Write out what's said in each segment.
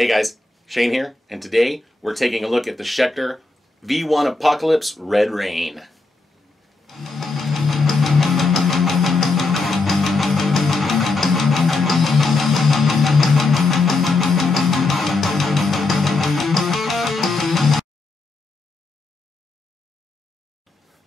Hey guys, Shane here, and today we're taking a look at the Schecter V1 Apocalypse Red Reign.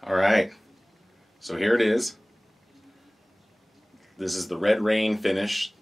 All right, so here it is. This is the Red Reign finish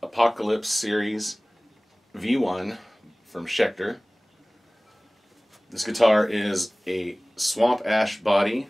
Apocalypse series V1 from Schecter. This guitar is a swamp ash body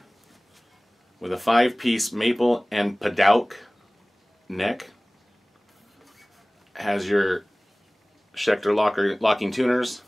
with a five piece maple and padauk neck. Has your Schecter locker, locking tuners,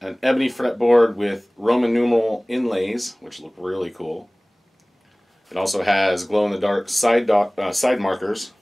an ebony fretboard with Roman numeral inlays, which look really cool. It also has glow in the dark side, uh, side markers.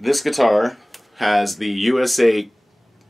This guitar has the USA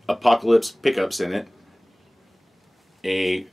Apocalypse pickups in it, a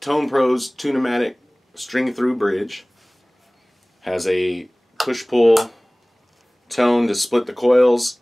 TonePros Tune-o-matic string through bridge, has a push pull tone to split the coils,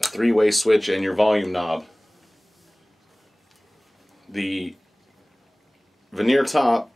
a three way switch, and your volume knob. The veneer top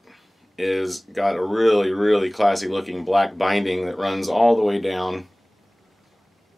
is got a really really classy looking black binding that runs all the way down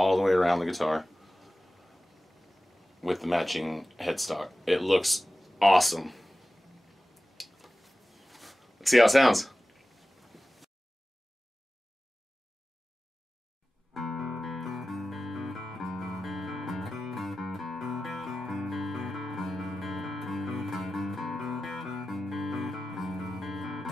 all the way around the guitar with the matching headstock. It looks awesome. Let's see how it sounds.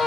All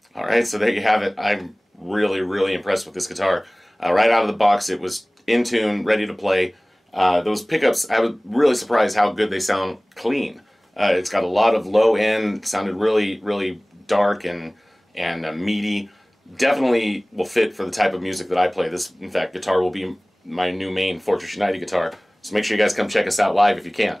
right, so there you have it. I'm really, really impressed with this guitar. Uh, right out of the box, it was in tune, ready to play. Uh, those pickups, I was really surprised how good they sound clean. Uh, it's got a lot of low end, sounded really, really dark and and uh, meaty. Definitely will fit for the type of music that I play. This, in fact, guitar will be my new main Fortress United guitar. So make sure you guys come check us out live if you can.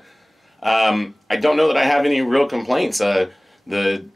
Um, I don't know that I have any real complaints. Uh, the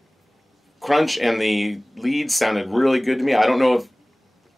crunch and the leads sounded really good to me. I don't know if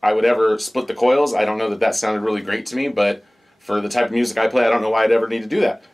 I would ever split the coils. I don't know that that sounded really great to me, but for the type of music I play, I don't know why I'd ever need to do that.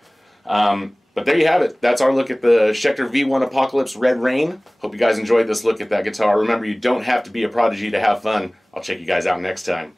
Um, but there you have it. That's our look at the Schecter V1 Apocalypse Red Reign. Hope you guys enjoyed this look at that guitar. Remember, you don't have to be a prodigy to have fun. I'll check you guys out next time.